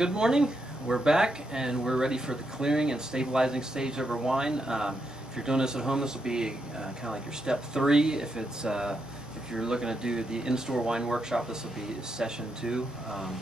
good morning. We're back and we're ready for the clearing and stabilizing stage of our wine. Um, if you're doing this at home, this will be uh, kind of like your step three. If it's uh, if you're looking to do the in-store wine workshop, this will be session two um,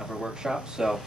of our workshop. So,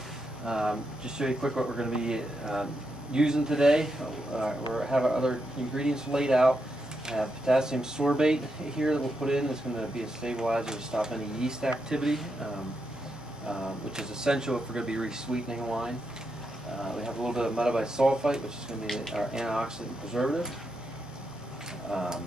um, just show you quick what we're going to be um, using today. Uh, we have our other ingredients laid out. I have potassium sorbate here that we'll put in. It's going to be a stabilizer to stop any yeast activity. Um, which is essential if we're going to be resweetening wine. Uh, we have a little bit of metabisulfite, which is going to be our antioxidant preservative. Um,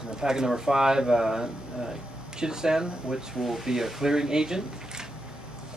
and then packet number five, uh, uh, chitosan, which will be a clearing agent.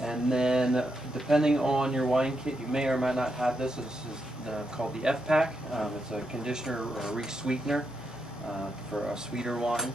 And then, depending on your wine kit, you may or may not have this. This is called the F-Pack. Um, it's a conditioner or a re-sweetener uh, for a sweeter wine.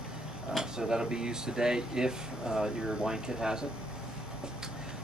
Uh, so that'll be used today if uh, your wine kit has it.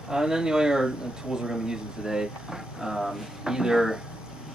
Uh, and then the other tools we're going to be using today, um, either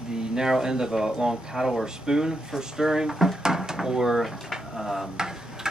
the narrow end of a long paddle or spoon for stirring, or um,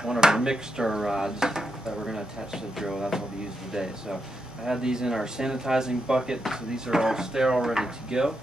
one of our mixer rods that we're going to attach to the drill. That's what we'll be using today. So I have these in our sanitizing bucket, so these are all sterile, ready to go.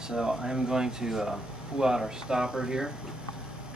So I'm going to uh, pull out our stopper here,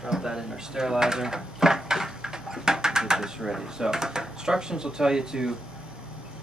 drop that in our sterilizer, this ready. So instructions will tell you to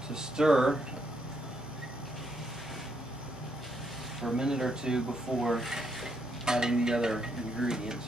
to stir for a minute or two before adding the other ingredients.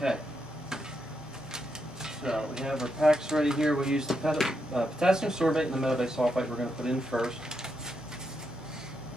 Okay. So we have our packs ready here. We'll use the uh, potassium sorbate and the metabisulfite we're going to put in first.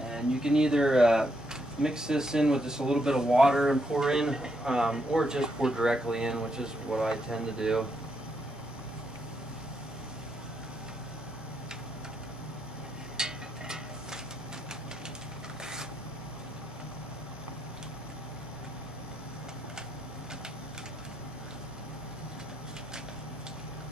And you can either uh, mix this in with just a little bit of water and pour in, um, or just pour directly in, which is what I tend to do.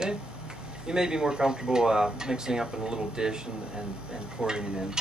Okay. You may be more comfortable uh, mixing up in a little dish and, and, and pouring it in.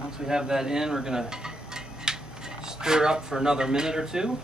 Once we have that in, we're going to stir up for another minute or two.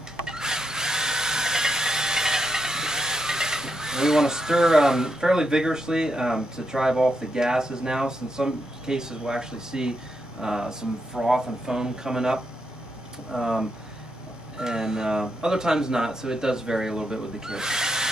We want to stir um, fairly vigorously um, to drive off the gases now. So in some cases, we'll actually see uh, some froth and foam coming up. Um, and uh, other times not, so it does vary a little bit with the kit.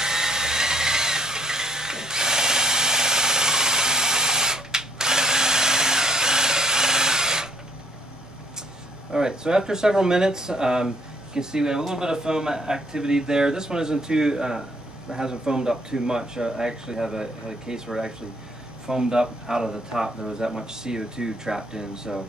So after several minutes, um, you can see we have a little bit of foam activity there. This one isn't too, uh, hasn't foamed up too much. Uh, I actually have a, a case where it actually foamed up out of the top. There was that much CO2 trapped in. So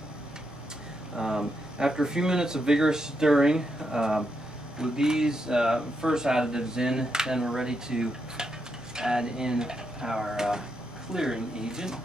um, after a few minutes of vigorous stirring, um, with these uh, first additives in, then we're ready to add in our uh, clearing agent.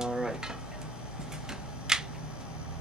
All right.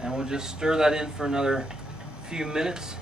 And we'll just stir that in for another few minutes.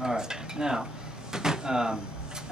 All right. Now, um,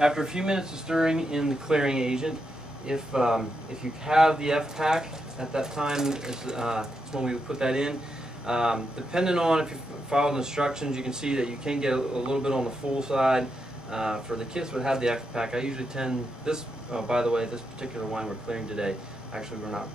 after a few minutes of stirring in the clearing agent, if um, if you have the F pack at that time, is uh, is when we would put that in. Um, depending on if you follow the instructions, you can see that you can get a, a little bit on the full side. Uh, for the kits that have the F pack, I usually tend this. Oh, by the way, this particular wine we're clearing today, actually we're not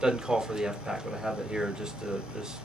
doesn't call for the F pack, but I have it here just to, just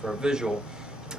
for a visual.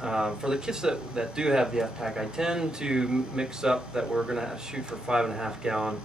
uh, for the kits that, that do have the F-Pack, I tend to mix up that we're gonna shoot for five and a half gallon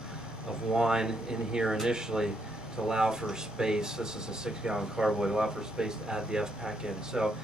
of wine in here initially to allow for space. This is a six gallon carboy, to allow for space to add the F-Pack in. So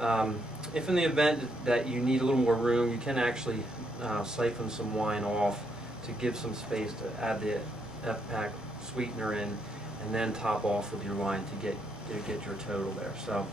um, if in the event that you need a little more room, you can actually uh, siphon some wine off to give some space to add the F-Pack sweetener in and then top off with your wine to get, to get your total there. So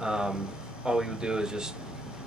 um, all we would do is just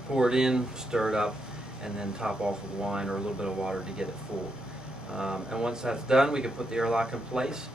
pour it in, stir it up, and then top off with wine or a little bit of water to get it full. Um, and once that's done, we can put the airlock in place,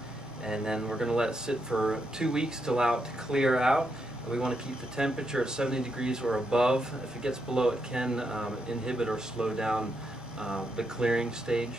and then we're going to let it sit for two weeks to allow it to clear out. We want to keep the temperature at 70 degrees or above. If it gets below, it can um, inhibit or slow down uh, the clearing stage.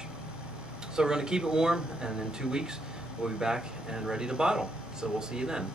So we're going to keep it warm, and in two weeks, we'll be back and ready to bottle. So we'll see you then.